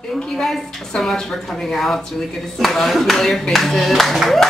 Thank you guys so much for coming out. It's really good to see a lot of familiar faces. Uh,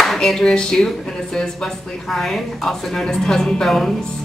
I'm Andrea Shoup, and this is Wesley Hine, also known as Cousin Bones.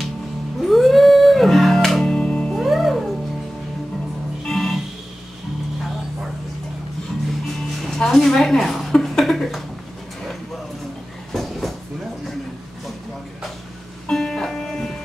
telling you right now.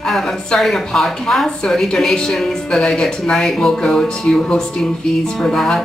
Um, I'm starting a podcast, so any donations that I get tonight will go to hosting fees for that.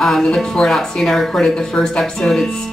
Um, I look forward out soon. I recorded the first episode. It's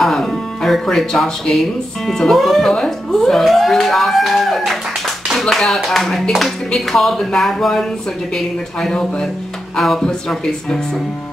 um, I recorded Josh Gaines. He's a local poet, so it's really awesome. And keep look out. Um, I think it's going to be called The Mad Ones. I'm debating the title, but I'll post it on Facebook soon.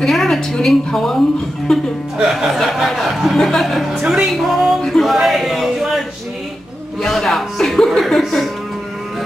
So you have a tuning poem? Tuning home, right? You want to? Yell it out.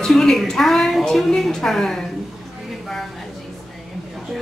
tuning time, tuning time.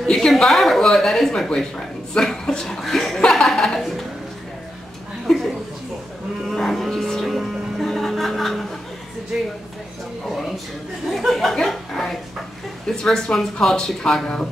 You can borrow it. Well, that is my boyfriend. So. Good? All right. This first one's called Chicago.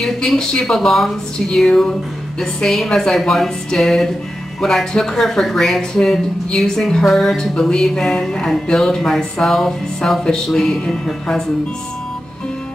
You think she belongs to you the same as I once did when I took her for granted, using her to believe in and build myself selfishly in her presence.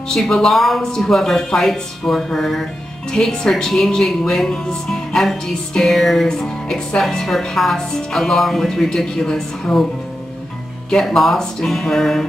She belongs to whoever fights for her, takes her changing winds, empty stares, accepts her past along with ridiculous hope. Get lost in her.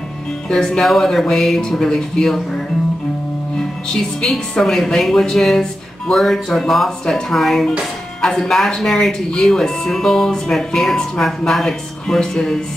There's no other way to really feel her. She speaks so many languages, words are lost at times, as imaginary to you as symbols in advanced mathematics courses.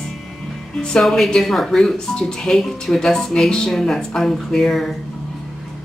So many different routes to take to a destination that's unclear.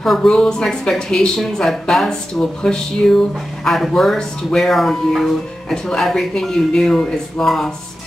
Her rules and expectations at best will push you, at worst wear on you, until everything you knew is lost.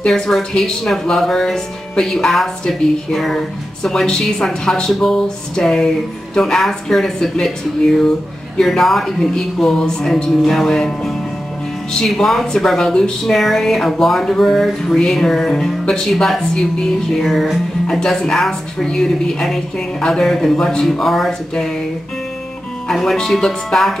There's rotation of lovers, but you ask to be here. So when she's untouchable, stay. Don't ask her to submit to you. You're not even equals and you know it. She wants a revolutionary, a wanderer, creator, but she lets you be here and doesn't ask for you to be anything other than what you are today. And when she looks back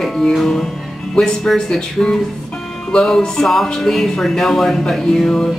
at you, whispers the truth, glows softly for no one but you,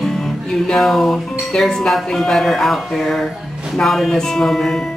you know there's nothing better out there, not in this moment.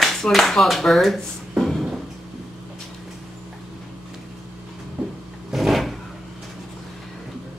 This one's called Birds.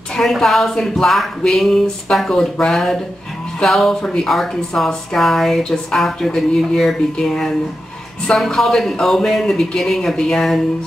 Ten thousand black wings speckled red fell from the Arkansas sky just after the new year began. Some called it an omen, the beginning of the end.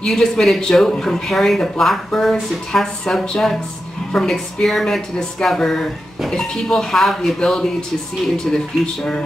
You just made a joke comparing the blackbirds to test subjects from an experiment to discover if people have the ability to see into the future.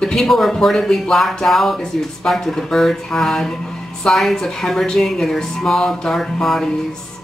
The people reportedly blacked out as you expected the birds had, signs of hemorrhaging in their small, dark bodies.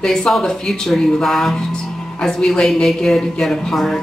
They saw the future, you laughed, as we lay naked yet apart.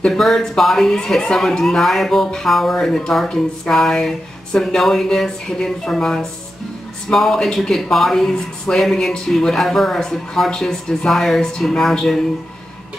The birds' bodies hit some undeniable power in the darkened sky, some knowingness hidden from us. Small, intricate bodies slamming into whatever our subconscious desires to imagine,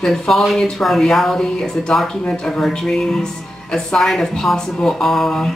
then falling into our reality as a document of our dreams, a sign of possible awe.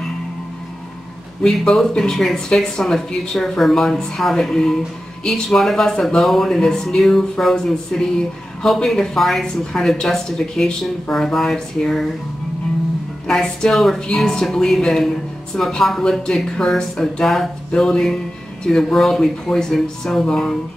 We've both been transfixed on the future for months, haven't we? Each one of us alone in this new frozen city, hoping to find some kind of justification for our lives here. And I still refuse to believe in some apocalyptic curse of death building through the world we poisoned so long.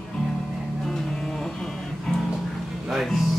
Nice.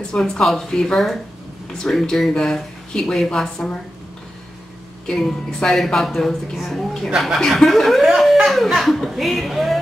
This one's called Fever. was written during the heat wave last summer. Getting excited about those again.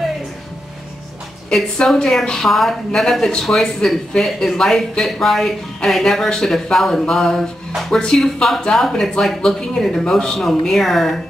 It's so damn hot, none of the choices in fit in life fit right, and I never should have fell in love. We're too fucked up and it's like looking in an emotional mirror.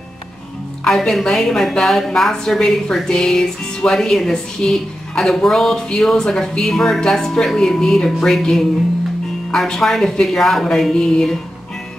I've been laying in my bed, masturbating for days, sweaty in this heat, and the world feels like a fever desperately in need of breaking. I'm trying to figure out what I need.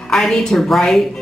I need to write.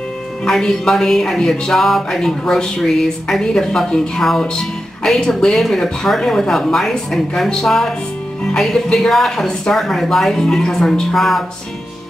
I need money. I need a job. I need groceries. I need a fucking couch. I need to live in an apartment without mice and gunshots. I need to figure out how to start my life because I'm trapped.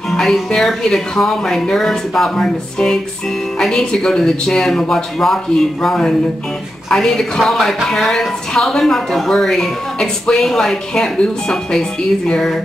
I need therapy to calm my nerves about my mistakes. I need to go to the gym and watch Rocky run. I need to call my parents, tell them not to worry, explain why I can't move someplace easier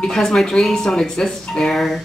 because my dreams don't exist there.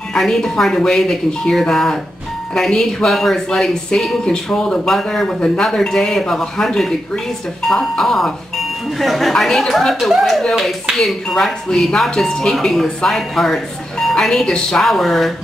I need to find a way they can hear that. And I need whoever is letting Satan control the weather with another day above 100 degrees to fuck off. I need to put the window AC in correctly, not just taping the side parts. I need to shower.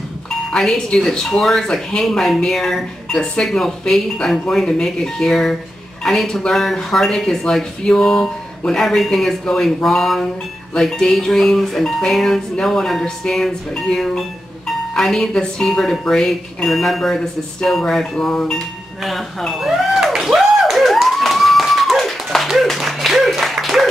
I need to do the chores like hang my mirror, the signal faith I'm going to make it here. I need to learn heartache is like fuel when everything is going wrong, like daydreams and plans no one understands but you. I need this fever to break and remember this is still where I belong.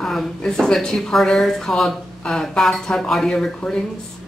Um, this is a two-parter. It's called uh, Bathtub Audio Recordings.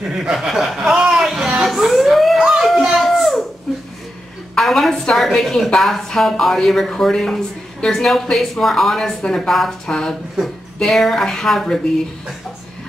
Oh, yes. Oh, yes. I want to start making bathtub audio recordings. There's no place more honest than a bathtub. There I have relief.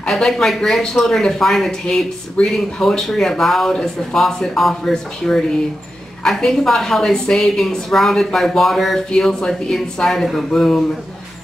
I'd like my grandchildren to find the tapes, reading poetry aloud as the faucet offers purity. I think about how they say being surrounded by water feels like the inside of a womb.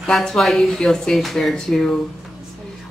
That's why you feel safe there too.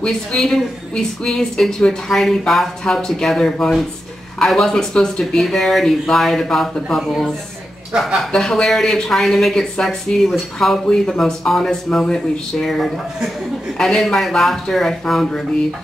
We squeezed, in, we squeezed into a tiny bathtub together once. I wasn't supposed to be there and you lied about the bubbles. The hilarity of trying to make it sexy was probably the most honest moment we've shared. And in my laughter, I found relief.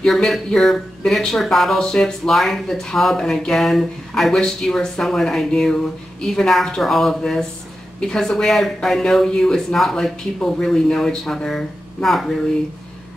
Your, your miniature battleships lined the tub, and again, I wished you were someone I knew, even after all of this, because the way I, I know you is not like people really know each other. Not really.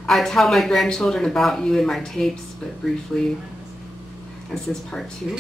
I tell my grandchildren about you in my tapes, but briefly. This is part two.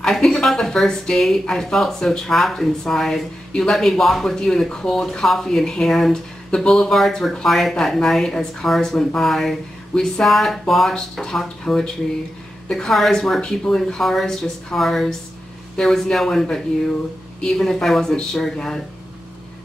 I think about the first date. I felt so trapped inside. You let me walk with you in the cold, coffee in hand. The boulevards were quiet that night as cars went by. We sat, watched, talked poetry. The cars weren't people in cars, just cars. There was no one but you, even if I wasn't sure yet.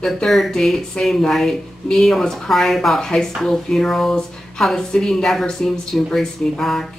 The third date, same night, me almost crying about high school funerals, how the city never seems to embrace me back.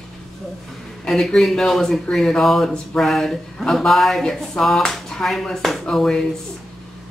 And the green mill wasn't green at all, it was red, alive yet soft, timeless as always.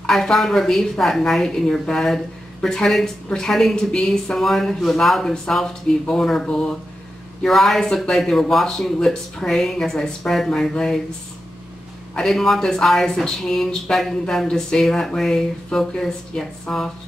I found relief that night in your bed, pretending, pretending to be someone who allowed themselves to be vulnerable. Your eyes looked like they were watching lips praying as I spread my legs. I didn't want those eyes to change, begging them to stay that way, focused yet soft,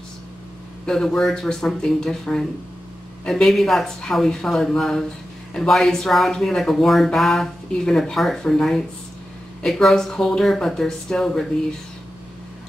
though the words were something different. And maybe that's how we fell in love and why you surround me like a warm bath, even apart for nights. It grows colder, but there's still relief.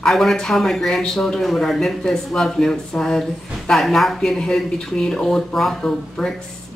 I want to tell my grandchildren what our Memphis love note said, that napkin hidden between old brothel bricks.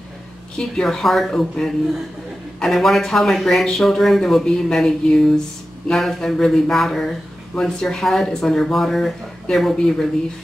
Keep your heart open. And I want to tell my grandchildren there will be many yous. None of them really matter. Once your head is underwater, there will be relief.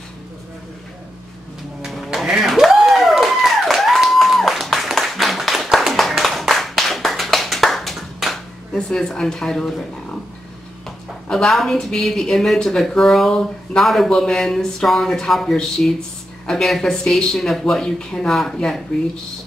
This is untitled right now. Allow me to be the image of a girl, not a woman, strong atop your sheets, a manifestation of what you cannot yet reach.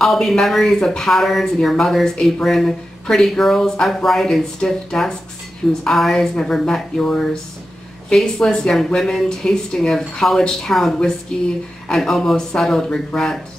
I'll be memories of patterns in your mother's apron, pretty girls upright in stiff desks whose eyes never met yours, faceless young women tasting of college town whiskey and almost settled regret.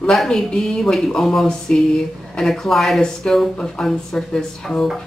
Let me be what you almost see, and a kaleidoscope of unsurfaced hope.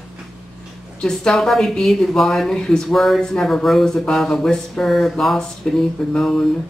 Just don't let me be the one whose words never rose above a whisper lost beneath a moan.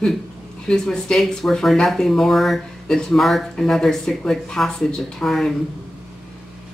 who, whose mistakes were for nothing more than to mark another cyclic passage of time.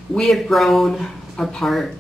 We have grown apart.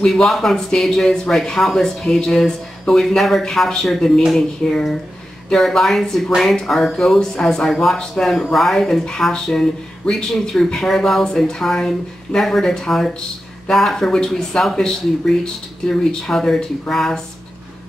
We walk on stages, write countless pages, but we've never captured the meaning here. There are lines to grant our ghosts as I watch them writhe in passion, reaching through parallels in time, never to touch, that for which we selfishly reached through each other to grasp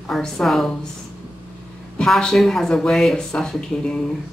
ourselves. Passion has a way of suffocating.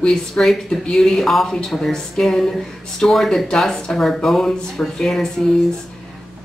We scraped the beauty off each other's skin, stored the dust of our bones for fantasies,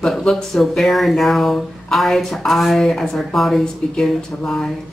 but look so barren now, eye to eye, as our bodies begin to lie.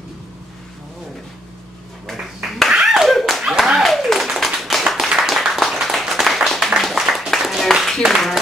And there's two more.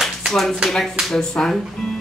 This one's New Mexico Sun.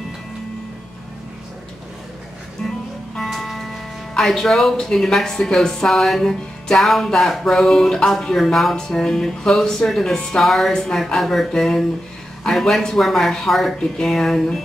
I drove to the New Mexico sun, down that road, up your mountain, closer to the stars than I've ever been. I went to where my heart began.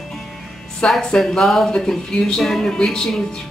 Sex and love, the confusion, reaching, th-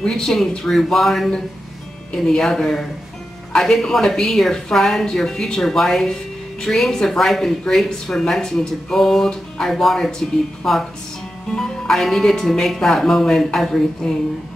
reaching through one in the other. I didn't want to be your friend, your future wife. Dreams of ripened grapes fermenting to gold. I wanted to be plucked. I needed to make that moment everything.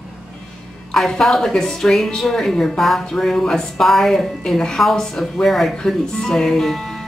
I felt like a stranger in your bathroom, a spy in a house of where I couldn't stay.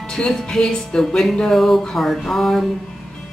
Toothpaste, the window, car gone.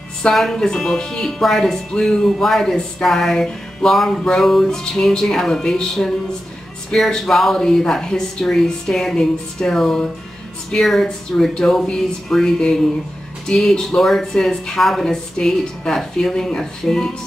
Sun, visible heat, bright as blue, wide as sky. Long roads, changing elevations. Spirituality, that history standing still. Spirits through adobes breathing. D.H. Lawrence's cabin estate, that feeling of fate.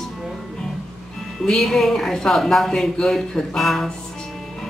Leaving, I felt nothing good could last.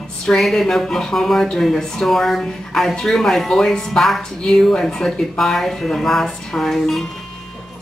Stranded in Oklahoma during the storm, I threw my voice back to you and said goodbye for the last time.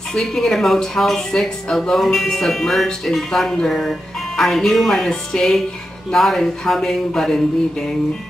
Sleeping in a Motel 6 alone, submerged in thunder, I knew my mistake, not in coming, but in leaving.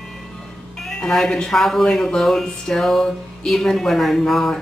And I've been traveling alone still, even when I'm not.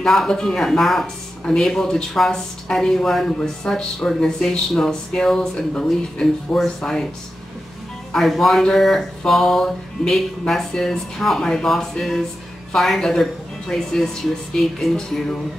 Not looking at maps, unable to trust anyone with such organizational skills and belief in foresight. I wander, fall, make messes, count my losses, find other places to escape into.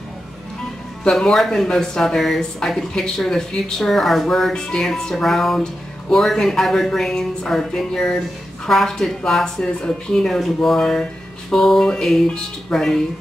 But more than most others, I can picture the future our words danced around, Oregon evergreens, our vineyard, crafted glasses of Pinot Noir, full, aged, ready.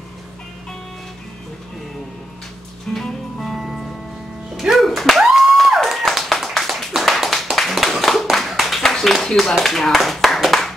Two left now.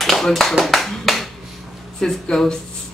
This one's short. This is ghosts.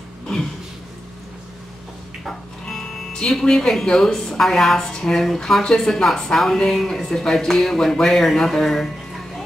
Do you believe in ghosts? I asked him, conscious of not sounding as if I do one way or another.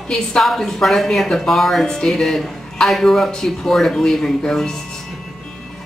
He stopped in front of me at the bar and stated, I grew up too poor to believe in ghosts.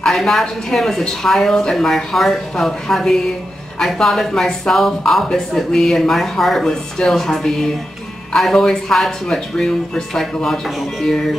I imagined him as a child and my heart felt heavy. I thought of myself oppositely and my heart was still heavy. I've always had too much room for psychological fears.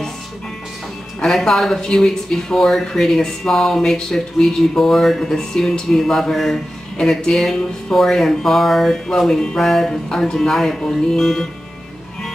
And I thought of a few weeks before creating a small makeshift Ouija board with a soon-to-be lover in a dim 4 a.m. bar glowing red with undeniable need.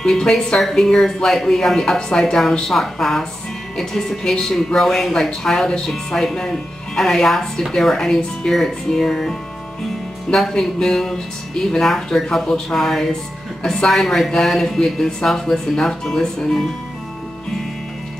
We placed our fingers lightly on the upside-down shot glass, anticipation growing like childish excitement, and I asked if there were any spirits near. Nothing moved, even after a couple tries, a sign right then if we had been selfless enough to listen.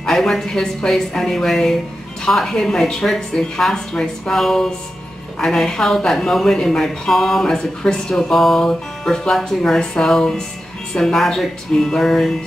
I went to his place anyway, taught him my tricks and cast my spells, and I held that moment in my palm as a crystal ball, reflecting ourselves, some magic to be learned.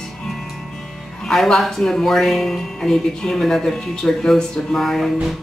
I left in the morning, and he became another future ghost of mine.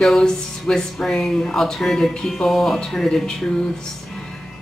Ghosts whispering alternative people, alternative truths.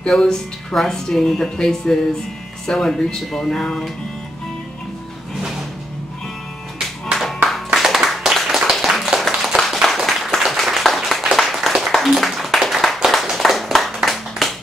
Ghost crusting the places so unreachable now.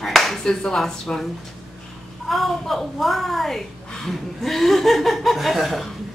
All right, this is the last one. Oh, but why?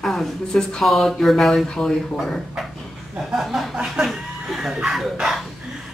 Um, this is called Your Melancholy Horror.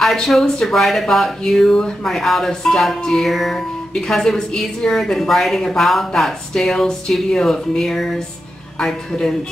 I chose to write about you, my out of step dear, Because it was easier than writing about that stale studio of mirrors, I couldn't.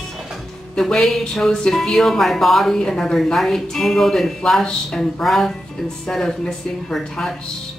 The way you chose to feel my body another night, tangled in flesh and breath instead of missing her touch.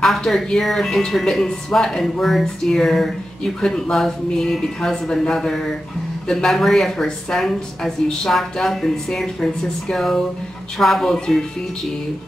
After a year of intermittent sweat and words, dear, you couldn't love me because of another. The memory of her scent as you shacked up in San Francisco traveled through Fiji.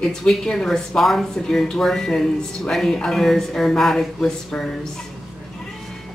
It's weakened the response of your endorphins to any other's aromatic whispers.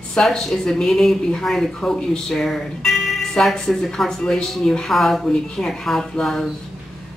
Such is the meaning behind the quote you shared. Sex is the consolation you have when you can't have love.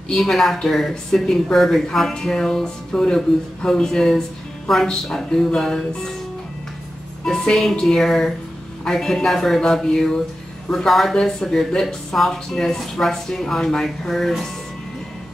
Even after sipping bourbon cocktails, photo booth poses, brunch at Lula's. The same, dear, I could never love you, regardless of your lips' softness resting on my curves.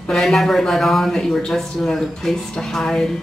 But I never let on that you were just another place to hide.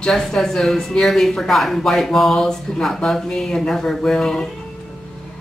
Just as those nearly forgotten white walls could not love me and never will.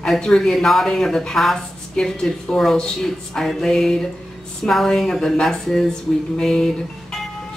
And through the nodding of the past's gifted floral sheets I laid, smelling of the messes we'd made.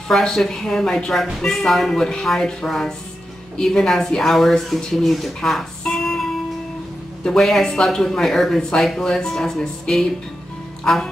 Fresh of him I dreamt the sun would hide for us, even as the hours continued to pass. The way I slept with my urban cyclist as an escape,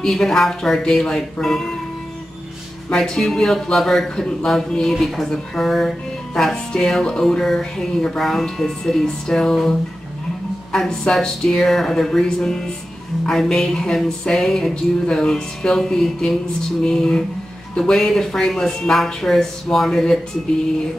even after our daylight broke. My two-wheeled lover couldn't love me because of her, that stale odor hanging around his city still. And such, dear, are the reasons I made him say and do those filthy things to me, the way the frameless mattress wanted it to be,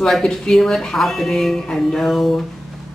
so I could feel it happening and know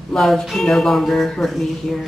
love can no longer hurt me here.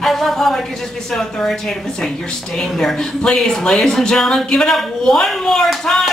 I love how I could just be so authoritative and say, you're staying there. Please, ladies and gentlemen, give it up one more time.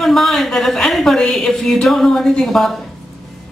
Keep in mind that if anybody, if you don't know anything about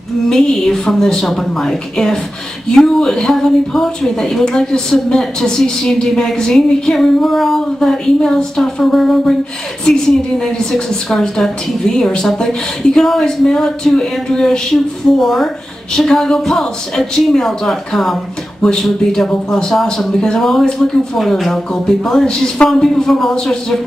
me from this open mic. If you have any poetry that you would like to submit to cc&d Magazine, you can't remember all of that email stuff or remembering ccandd96 at scars.tv or something, you can always mail it to Andrea Shoup for Chicago Pulse at gmail.com, which would be double plus awesome because I'm always looking for local people and she's found people from all sorts of different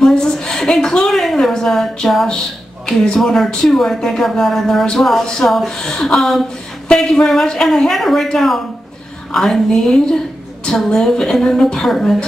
places, including there was a Josh there's one or two I think I've got in there as well. So um, thank you very much. And I had to write down, I need to live in an apartment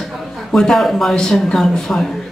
without mice and gunfire.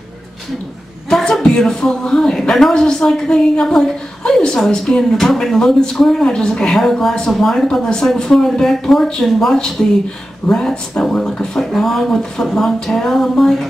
That's a beautiful line. And I was just like thinking, I'm like, I used to always be in an apartment in Logan Square and I just like have a glass of wine up on the second floor of the back porch and watch the rats that were like a foot long with a foot long tail. I'm like,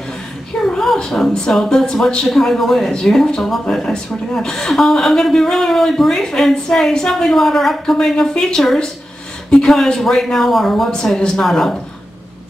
you're awesome. So that's what Chicago is. You have to love it, I swear to God. Um, I'm going to be really, really brief and say something about our upcoming features because right now our website is not up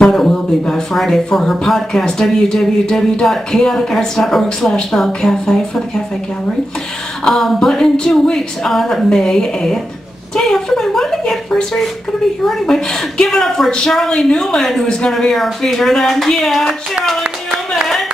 but it will be by Friday for her podcast, www.chaoticarts.org slash the cafe for the cafe gallery. Um, but in two weeks on May 8th, day after my wedding anniversary, I'm going to be here anyway. Give it up for Charlie Newman, who's going to be our feature then. Yeah, Charlie Newman.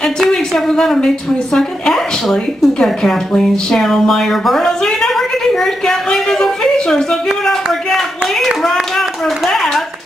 And two weeks after that, on May 22nd, actually, we've got Kathleen Shannon Meyer Bartle, so you never get to hear Kathleen as a feature, so give it up for Kathleen right after that.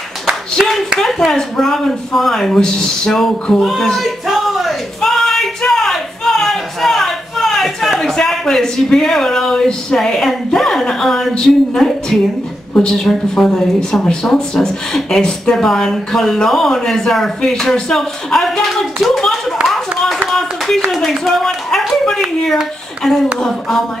June 5th has Robin Fine, which is so cool. Fine time! Fine time! Fine time! Fine time! Exactly as CPA would always say. And then on June 19th, which is right before the summer solstice, Esteban Colon is our feature. So I've got like two bunch of awesome, awesome, awesome feature things. So I want everybody here, and I love all my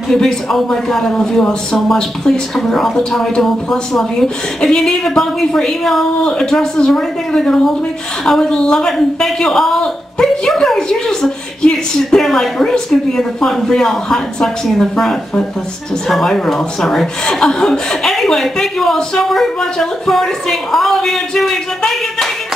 newbies. Oh my God, I love you all so much. Please come here all the time. I double plus love you. If you need to bug me for email addresses or anything to get a hold me, I would love it. And thank you all. Thank you guys. You're just, you, they're like, we're just to be in the front and be all hot and sexy in the front. But that's just how I roll. Sorry. Um, anyway, thank you all so very much. I look forward to seeing all of you in two weeks. And thank you, thank you.